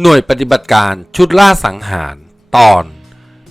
หน่วยปฏิบัติการชุดล่าสังหาร ตอน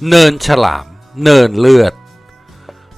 เนินฉลาม เนินเลือด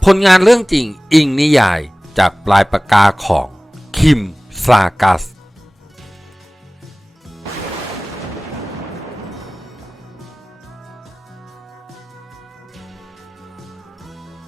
ผลงานเรื่องจริงอิงนิยายจากปลายปากกาของ คิม ซากัส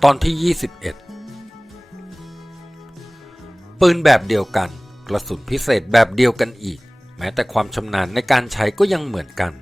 ตอนที่ 21 ปืนแบบเดียวกัน กระสุนพิเศษแบบเดียวกันอีก ม้แต่ความชำนาญในการใช้ก็ยังเหมือนกัน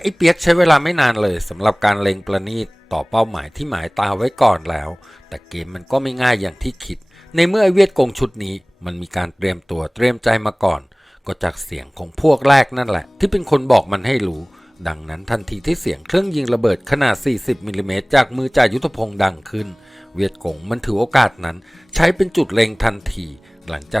ไอ้เปียกใช้เวลาไม่นานเลยสำหรับการเล็งประณีตต่อเป้าหมายที่หมายตาไว้ก่อนแล้ว แต่เกมมันก็ไม่ง่ายอย่างที่คิด ในเมื่อไอเวียดกงชุดนี้ มันมีการเตรียมตัวเตรียมใจมาก่อน ก็จากเสียงของพวกแรกนั่นแหละ ที่เป็นคนบอกมันให้รู้ ดังนั้นทันทีที่เสียงเครื่องยิงระเบิดขนาด 40มิลลิเมตรจากมือจ่ายุทธพงศ์ดังขึ้น เวียดกงมันถือโอกาสนั้น ใช้เป็นจุดเล็งทันที หลังจา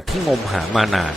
กที่งมหามานาน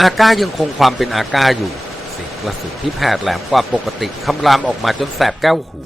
อาก้ายังคงความเป็นอาก้าอยู่เสียงกระสุนที่แผดแหลมกว่าปกติคำรามออกมาจนแสบแก้วหู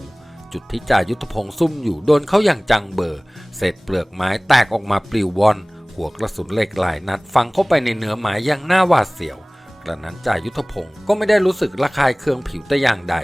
จุดที่จ่ายุทธพงศ์ซุ่มอยู่โดนเขาอย่างจังเบอร์ เศษเปลือกไม้แตกออกมาปลิวว่อน หัวกระสุนเหล็กหลายนัดฟังเข้าไปในเนื้อไม้อย่างน่าหวาดเสียว กระนั้นจ่ายุทธพงศ์ก็ไม่ได้รู้สึกระคายเคืองผิวแต่อย่างใด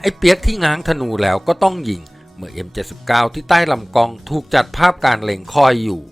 ไอ้เปียกที่ง้างธนูแล้วก็ต้องยิง เมื่อ M79 ที่ใต้ลำกองถูกจัดภาพการเล็งคอยอยู่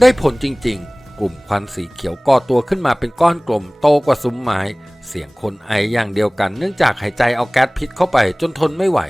ได้ผลจริงๆ กลุ่มควันสีเขียวก่อตัวขึ้นมาเป็นก้อนกลมโตกว่าซุ้มไม้ เสียงคนไออย่างเดียวกัน เนื่องจากหายใจเอาแก๊สพิษเข้าไปจนทนไม่ไหว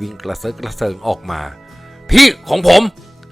วิ่งกระเซิกกระเซิงออกมา พี่ของผม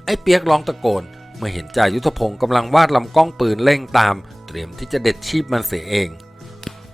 ไอ้เปียกร้องตะโกน เมื่อเห็นจ่ายุทธพงศ์กำลังวาดลำกล้องปืนเร่งตาม เตรียมที่จะเด็ดชีพมันเสียเอง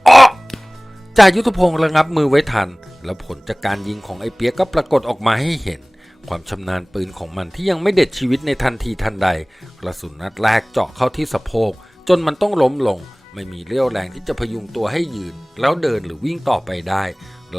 อ้อจ่ายุทธพงศ์ระงับมือไว้ทัน แล้วผลจากการยิงของไอ้เปียกก็ปรากฏออกมาให้เห็น ความชำนาญปืนของมันที่ยังไม่เด็ดชีวิตในทันทีทันใด กระสุนนัดแรกเจาะเข้าที่สะโพก จนมันต้องล้มลง ไม่มีเรี่ยวแรงที่จะพยุงตัวให้ยืน แล้วเดินหรือวิ่งต่อไปได้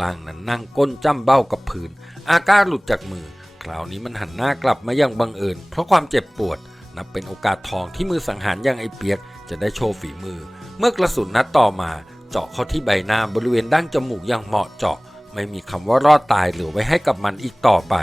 ร่างนั้นนั่งก้นจ้ำเบ้ากับพื้นอาก้าหลุดจากมือ คราวนี้มันหันหน้ากลับมาอย่างบังเอิญ เพราะความเจ็บปวด นับเป็นโอกาสทองที่มือสังหารอย่างไอเปียก จะได้โชว์ฝีมือ เมื่อกระสุนนัดต่อมาเจาะเข้าที่ใบหน้าบริเวณดั้งจมูกอย่างเหมาะเจาะ ไม่มีคำว่ารอดตายเหลือไว้ให้กับมันอีกต่อไป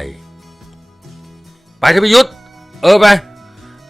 ไปเทพยุทธเออไป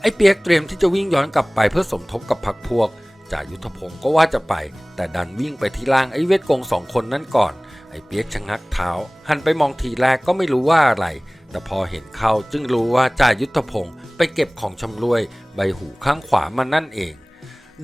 ไอ้เปียกเตรียมที่จะวิ่งย้อนกลับไปเพื่อสมทบกับพักพวกจ่ายุทธพงศ์ก็ว่าจะไป แต่ดันวิ่งไปที่ล่างไอ้เวทกงสองคนนั่นก่อน ไอ้เปียกชะงักเท้า หันไปมองทีแรกก็ไม่รู้ว่าอะไร แต่พอเห็นเข้าจึงรู้ว่าจ่ายุทธพงศ์ไปเก็บของชำรวย ใบหูข้างขวามันนั่นเอง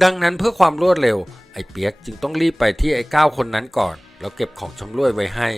ดังนั้นเพื่อความรวดเร็ว ไอ้เปียกจึงต้องรีบไปที่ไอ้ก้าวคนนั้นก่อน แล้วเก็บของชำรวยไว้ให้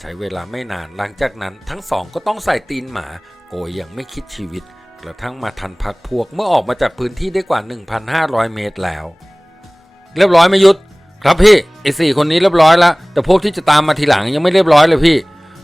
ใช้เวลาไม่นานหลังจากนั้นทั้งสองก็ต้องใส่ตีนหมา โกยยังไม่คิดชีวิต กระทั่งมาทันพักพวกเมื่อออกมาจากพื้นที่ได้กว่า 1,500 เมตรแล้ว เรียบร้อยไหมยุทธครับพี่ไอ้สี่คนนี้เรียบร้อยแล้วแต่พวกที่จะตามมาทีหลังยังไม่เรียบร้อยเลยพี่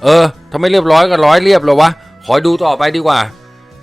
เออถ้าไม่เรียบร้อยก็ร้อยเรียบเลยวะขอดูต่อไปดีกว่า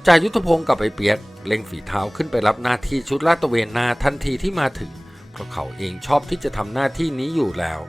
จ่ายุทธพงศ์กับไอเปียกเล็งฝีเท้าขึ้นไปรับหน้าที่ชุดลาดตระเวนนาทันทีที่มาถึงเพราะเขาเองชอบที่จะทำหน้าที่นี้อยู่แล้ว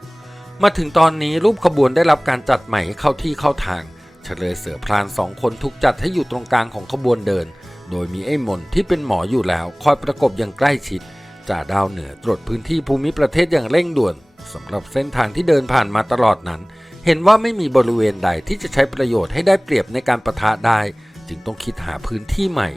มาถึงตอนนี้รูปขบวนได้รับการจัดใหม่เข้าที่เข้าทาง เฉลยเสือพรานสองคนถูกจัดให้อยู่ตรงกลางของขบวนเดิน โดยมีไอ้มนที่เป็นหมออยู่แล้ว คอยประกบอย่างใกล้ชิดจ่าดาวเหนือตรวจพื้นที่ภูมิประเทศอย่างเร่งด่วนสำหรับเส้นทางที่เดินผ่านมาตลอดนั้น เห็นว่าไม่มีบริเวณใดที่จะใช้ประโยชน์ให้ได้เปรียบในการประทะได้ จึงต้องคิดหาพื้นที่ใหม่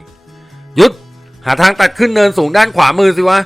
หยุด หาทางตัดขึ้นเนินสูงด้านขวามือสิวะ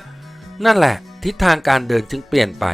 นั่นแหละ ทิศทางการเดินจึงเปลี่ยนไป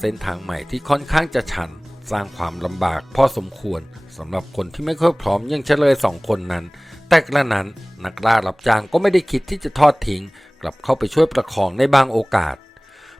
เส้นทางใหม่ที่ค่อนข้างจะชัน สร้างความลำบากพอสมควรสำหรับคนที่ไม่ค่อยพร้อมย่งเฉลยสองคนนั้น แต่กระนั้นนักล่ารับจ้างก็ไม่ได้คิดที่จะทอดทิ้ง กลับเข้าไปช่วยประคองในบางโอกาส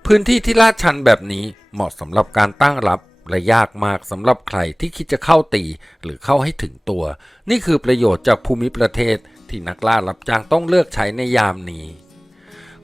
พื้นที่ที่ลาดชันแบบนี้เหมาะสำหรับการตั้งรับและยากมากสำหรับใครที่คิดจะเข้าตีหรือเข้าให้ถึงตัว นี่คือประโยชน์จากภูมิประเทศที่นักล่ารับจ้างต้องเลือกใช้ในยามนี้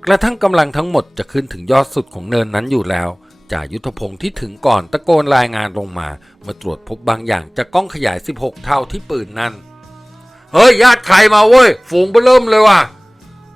กระทั่งกำลังทั้งหมดจะขึ้นถึงยอดสุดของเนินนั้นอยู่แล้ว จ่ายุทธพงศ์ที่ถึงก่อนตะโกนรายงานลงมาเมื่อตรวจพบบางอย่างจากกล้องขยาย 16 เท่าที่ปืนนั้นเฮ้ย ญาติใครมาเว้ย ฝูงเบเริ่มเลยว่ะ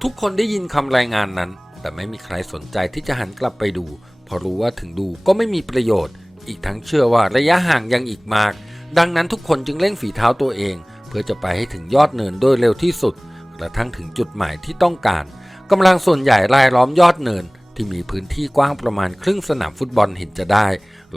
ทุกคนได้ยินคำรายงานนั้น แต่ไม่มีใครสนใจที่จะหันกลับไปดู เพราะรู้ว่าถึงดูก็ไม่มีประโยชน์ อีกทั้งเชื่อว่าระยะห่างยังอีกมาก ดังนั้นทุกคนจึงเร่งฝีเท้าตัวเอง เพื่อจะไปให้ถึงยอดเนินโดยเร็วที่สุด กระทั่งถึงจุดหมายที่ต้องการกำลังส่วนใหญ่รายล้อมยอดเนิน ที่มีพื้นที่กว้างประมาณครึ่งสนามฟุตบอลเห็นจะได้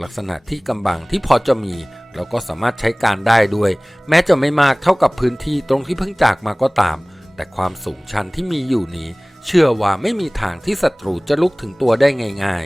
ลักษณะที่กำบังที่พอจะมีแล้วก็สามารถใช้การได้ด้วย แม้จะไม่มากเท่ากับพื้นที่ตรงที่เพิ่งจากมาก็ตาม แต่ความสูงชันที่มีอยู่นี้ เชื่อว่าไม่มีทางที่ศัตรูจะลุกถึงตัวได้ง่าย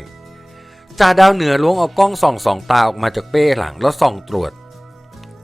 ๆจ่าดาวเหนือล้วงเอากล้องส่องสองตาออกมาจากเป้หลังแล้วส่องตรวจ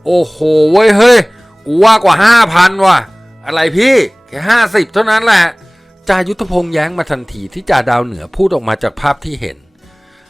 โอ้โหเว้ยเฮ้ยกูว่ากว่าห้าพันว่ะ อะไรพี่แค่ห้าสิบเท่านั้นแหละ จายุทธพงษ์แย้งมาทันทีที่จ่าดาวเหนือพูดออกมาจากภาพที่เห็น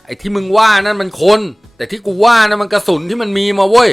ไอ้ที่มึงว่านั่นมันคน แต่ที่กูว่านั่นมันกระสุนที่มันมีมาเว้ย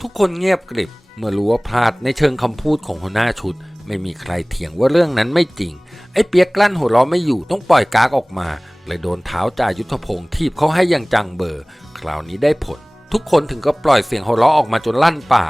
ทุกคนเงียบกริบเมื่อรู้ว่าพลาดในเชิงคำพูดของหัวหน้าชุด ไม่มีใครเถียงว่าเรื่องนั้นไม่จริง ไอ้เปียกกลั้นหัวเราะไม่อยู่ต้องปล่อยกากออกมาเลยโดนเท้าจ่ายุทธพงษ์ทีบเขาให้อย่างจังเบอร์ คราวนี้ได้ผล ทุกคนถึงก็ปล่อยเสียงหัวเราะออกมาจนลั่นป่า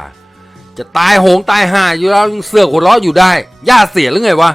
จะตายโหงตายห่าอยู่แล้วยังเสือกหัวเราะอยู่ได้ย่าเสียหรือไงวะ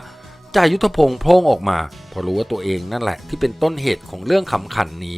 จ่ายุทธพงษ์โพร่งออกมา พอรู้ว่าตัวเองนั่นแหละที่เป็นต้นเหตุของเรื่องขำขันนี้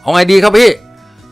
เอาไงดีครับพี่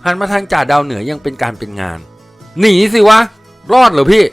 หันมาทางจ่าดาวเหนือยังเป็นการเป็นงาน หนีสิวะ รอดเหรอพี่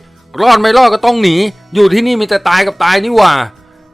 รอดไม่รอดก็ต้องหนี อยู่ที่นี่มีแต่ตายกับตายนี่หว่า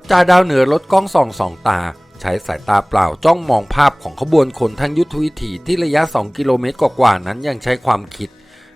จ่าดาวเหนือลดกล้องส่องสองตา ใช้สายตาเปล่าจ้องมองภาพของขบวนคนทางยุทธวิธีที่ระยะ 2 กิโลเมตรกว่าๆนั้นยังใช้ความคิด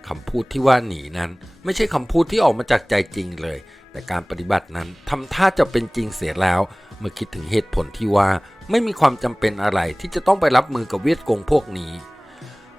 คำพูดที่ว่าหนีนั้น ไม่ใช่คำพูดที่ออกมาจากใจจริงเลย แต่การปฏิบัตินั้นทำท่าจะเป็นจริงเสียแล้ว เมื่อคิดถึงเหตุผลที่ว่าไม่มีความจำเป็นอะไรที่จะต้องไปรับมือกับเวียดกงพวกนี้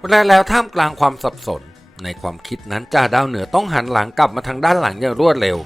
และแล้วท่ามกลางความสับสน ในความคิดนั้นจ่าดาวเหนือต้องหันหลังกลับมาทางด้านหลังอย่างรวดเร็ว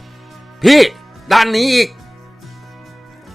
พี่ด้านนี้อีก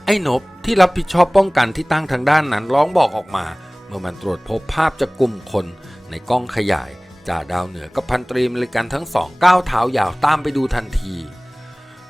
ไอ้นบที่รับผิดชอบป้องกันที่ตั้งทางด้านนั้นร้องบอกออกมา เมื่อมันตรวจพบภาพจากกลุ่มคน ในกล้องขยายจ่าดาวเหนือกับพันตรีมริกันทั้งสองก้าวเท้ายาวตามไปดูทันที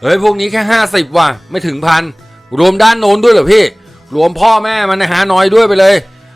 เฮ้ยพวกนี้แค่ห้าสิบว่ะ ไม่ถึงพันรวมด้านโน้นด้วยเหรอพี่ รวมพ่อแม่มันนะหาน้อยด้วยไปเลย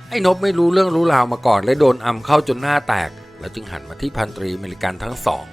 ไอ้นบไม่รู้เรื่องรู้ราวมาก่อนเลยโดนอำเข้าจนหน้าแตก แล้วจึงหันมาที่พันตรีอเมริกันทั้งสอง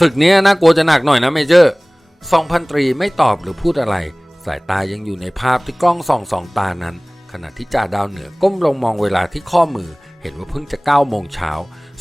ศึกนี้น่ากลัวจะหนักหน่อยนะเมเจอร์สองพันตรีไม่ตอบหรือพูดอะไร สายตายังอยู่ในภาพที่กล้องส่องสองตานั้น ขณะที่จ่าดาวเหนือก้มลงมองเวลาที่ข้อมือ เห็นว่าเพิ่งจะ9ก้าโมงเช้า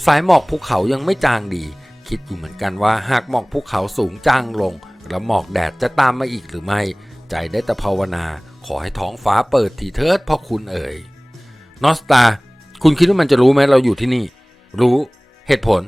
สายหมอกภูเขายังไม่จางดี คิดอยู่เหมือนกันว่าหากหมอกภูเขาสูงจางลง แล้วหมอกแดดจะตามมาอีกหรือไม่ ใจได้แต่ภาวนา ขอให้ท้องฟ้าเปิดทีเถิดพ่อคุณเอ๋ยนอสตา คุณคิดว่ามันจะรู้ไหมเราอยู่ที่นี่ รู้เหตุผล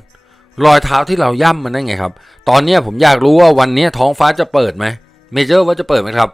รอยเท้าที่เราย่ำมันได้ไงครับ ตอนนี้ผมอยากรู้ว่าวันนี้ท้องฟ้าจะเปิดไหมเมเจอร์ว่าจะเปิดไหมครับ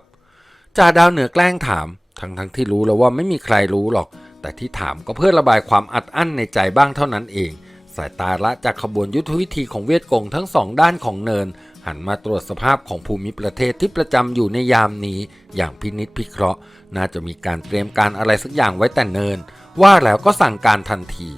จ่าดาวเหนือแกล้งถาม ทั้งทั้งที่รู้แล้วว่าไม่มีใครรู้หรอก แต่ที่ถามก็เพื่อระบายความอัดอั้นในใจบ้างเท่านั้นเอง สายตาละจากขบวนยุทธวิธีของเวียดกงทั้งสองด้านของเนิน หันมาตรวจสภาพของภูมิประเทศที่ประจำอยู่ในยามนี้ อย่างพินิษพิเคราะห์ น่าจะมีการเตรียมการอะไรสักอย่างไว้แต่เนิน ว่าแล้วก็สั่งการทันที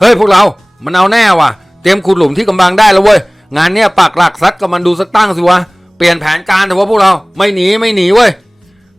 เฮ้ยพวกเรา มันเอาแน่ว่ะ เตรียมขุดหลุมที่กำบังได้แล้วเว้ย งานเนี้ยปักหลักซัดกับมันดูสักตั้งสิวะ เปลี่ยนแผนการเถอะว่าพวกเรา ไม่หนีไม่หนีเว้ย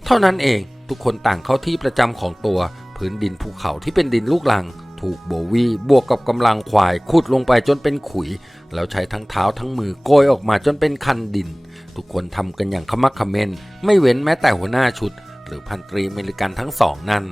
เท่านั้นเอง ทุกคนต่างเข้าที่ประจำของตัว พื้นดินภูเขาที่เป็นดินลูกลัง ถูกโบวีบวกกับกำลังควายขุดลงไปจนเป็นขุย แล้วใช้ทั้งเท้าทั้งมือโกยออกมาจนเป็นคันดิน ทุกคนทำกันอย่างขมักเขม้น ไม่เว้นแม้แต่หัวหน้าชุด หรือพันตรีเมริกันทั้งสองนั่น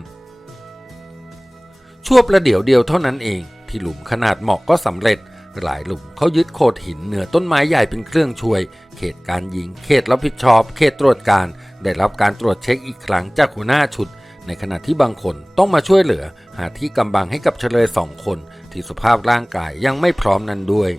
ชั่วประเดี๋ยวเดียวเท่านั้นเอง ที่หลุมขนาดเหมาะก็สำเร็จ หลายหลุมเขายึดโขดหินเหนือต้นไม้ใหญ่เป็นเครื่องช่วย เขตการยิง เขตรับผิดชอบ เขตตรวจการ ได้รับการตรวจเช็คอีกครั้งจากหัวหน้าชุด ในขณะที่บางคนต้องมาช่วยเหลือ หาที่กำบังให้กับเฉลยสองคน ที่สภาพร่างกายยังไม่พร้อมนั้นด้วย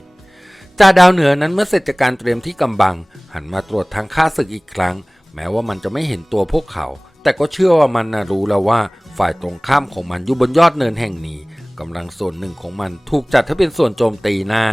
จ่าดาวเหนือนั้นเมื่อเสร็จจากการเตรียมที่กำบัง หันมาตรวจทางค่าศึกอีกครั้ง แม้ว่ามันจะไม่เห็นตัวพวกเขา แต่ก็เชื่อว่ามันนะรู้แล้วว่า ฝ่ายตรงข้ามของมันอยู่บนยอดเนินแห่งนี้กำลังส่วนหนึ่งของมันถูกจัดให้เป็นส่วนโจมตีหน้า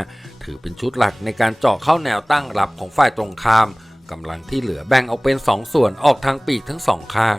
ถือเป็นชุดหลักในการเจาะเข้าแนวตั้งรับของฝ่ายตรงข้ามกำลังที่เหลือแบ่งออกเป็นสองส่วนออกทางปีกทั้งสองข้าง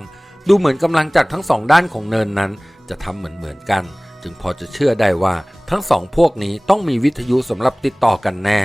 ดูเหมือนกำลังจากทั้งสองด้านของเนินนั้น จะทำเหมือนเหมือนกัน จึงพอจะเชื่อได้ว่าทั้งสองพวกนี้ต้องมีวิทยุสำหรับติดต่อกันแน่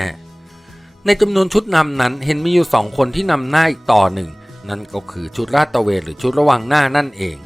ในจำนวนชุดนำนั้นเห็นมีอยู่สองคนที่นำหน้าอีกต่อหนึ่ง นั่นก็คือชุดลาดตระเวนหรือชุดระวังหน้านั่นเอง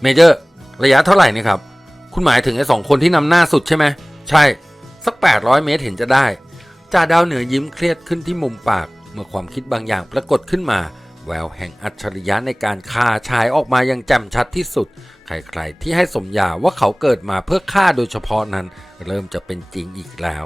เมเจอร์ระยะเท่าไหร่นี่ครับ คุณหมายถึงไอ้สองคนที่นำหน้าสุดใช่ไหมใช่ สัก 800 เมตรเห็นจะได้จ่าดาวเหนือยิ้มเครียดขึ้นที่มุมปาก เมื่อความคิดบางอย่างปรากฏขึ้นมา แววแห่งอัจฉริยะในการฆ่าชายออกมาอย่างแจ่มชัดที่สุด ใครๆ ที่ให้สมญาว่าเขาเกิดมาเพื่อฆ่าโดยเฉพาะนั้น เริ่มจะเป็นจริงอีกแล้ว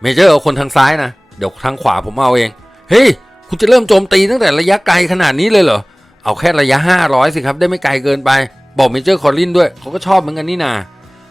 เมเจอร์เอาคนทางซ้ายนะ เดี๋ยวทางขวาผมเอาเอง เฮ้ย คุณจะเริ่มโจมตีตั้งแต่ระยะไกลขนาดนี้เลยเหรอ เอาแค่ระยะ 500 สิครับ ได้ไม่ไกลเกินไป บอกเมเจอร์คอรลินด้วย เขาก็ชอบเหมือนกันนี่นา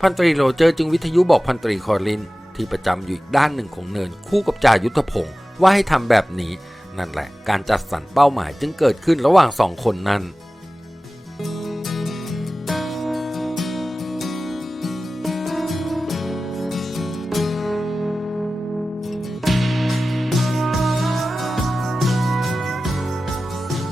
พันตรีโรเจอร์จึงวิทยุบอกพันตรีคอรลินที่ประจำอยู่อีกด้านหนึ่งของเนินคู่กับจ่ายุทธพงศ์ว่าให้ทำแบบนี้ นั่นแหละ การจัดสรรเป้าหมายจึงเกิดขึ้นระหว่างสองคนนั้น